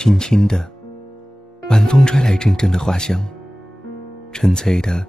轻轻的，晚风吹来阵阵的花香，纯粹的，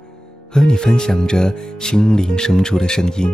和你分享着心灵深处的声音。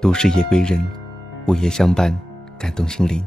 都市夜归人，午夜相伴，感动心灵。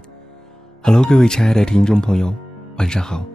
Hello，各位亲爱的听众朋友，晚上好。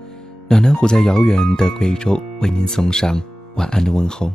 暖暖虎在遥远的贵州为您送上晚安的问候。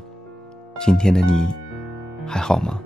今天的你还好吗？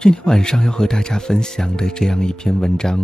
今天晚上要和大家分享的这样一篇文章，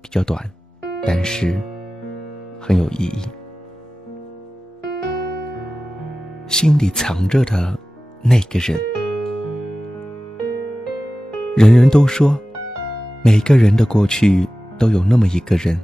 比较短，但是很有意义。心里藏着的那个人，人人都说，每个人的过去都有那么一个人，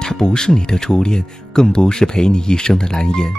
他不是你的初恋，更不是陪你一生的蓝颜，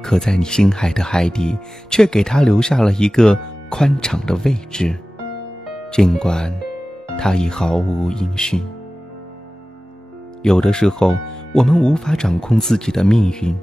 可在你心海的海底，却给他留下了一个。宽敞的位置，尽管他已毫无音讯。有的时候，我们无法掌控自己的命运，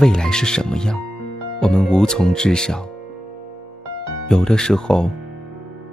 未来是什么样，我们无从知晓。有的时候，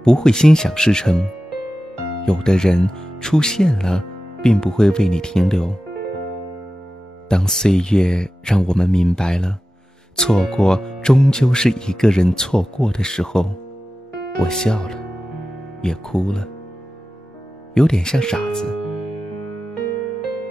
不会心想事成。有的人出现了，并不会为你停留。当岁月让我们明白了。错过终究是一个人错过的时候，我笑了，也哭了，有点像傻子。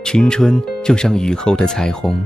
青春就像雨后的彩虹，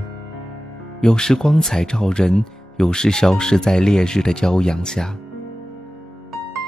有时光彩照人，有时消失在烈日的骄阳下。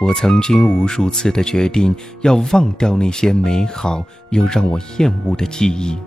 我曾经无数次的决定要忘掉那些美好又让我厌恶的记忆，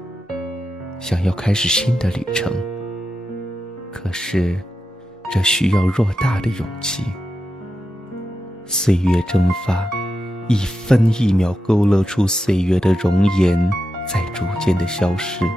想要开始新的旅程。可是，这需要偌大的勇气。岁月蒸发，一分一秒勾勒出岁月的容颜，在逐渐的消失。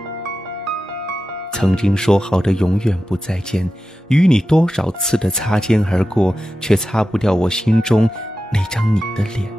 曾经说好的永远不再见，与你多少次的擦肩而过，却擦不掉我心中那张你的脸。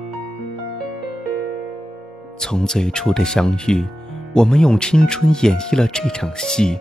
从最初的相遇，我们用青春演绎了这场戏。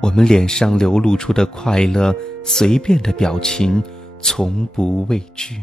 我们脸上流露出的快乐，随便的表情，从不畏惧。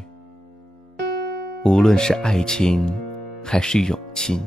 无论是爱情，还是友情，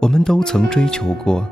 我们都曾追求过，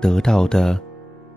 得到的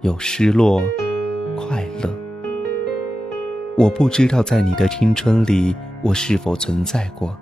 有失落、快乐。我不知道在你的青春里，我是否存在过，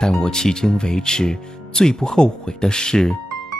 但我迄今为止最不后悔的事，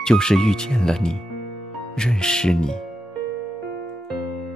就是遇见了你，认识你。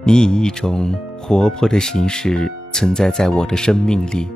你以一种活泼的形式存在在我的生命里，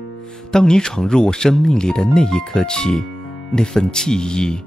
当你闯入我生命里的那一刻起，那份记忆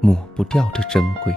抹不掉的珍贵。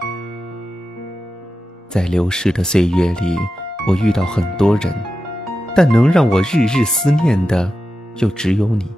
在流逝的岁月里，我遇到很多人，但能让我日日思念的，就只有你。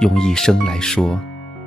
用一生来说，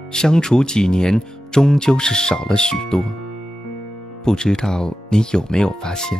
相处几年，终究是少了许多。不知道你有没有发现？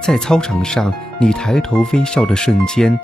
在操场上，你抬头微笑的瞬间，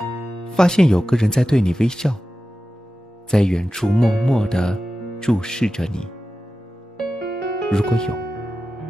发现有个人在对你微笑，在远处默默的注视着你。如果有，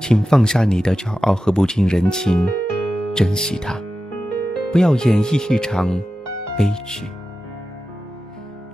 请放下你的骄傲和不近人情，珍惜他，不要演绎一场悲剧。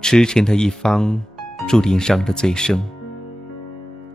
痴情的一方，注定伤得最深。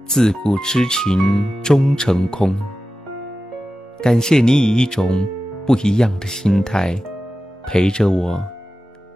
自古痴情终成空。感谢你以一种不一样的心态陪着我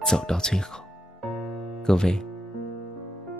走到最后。各位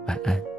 晚安。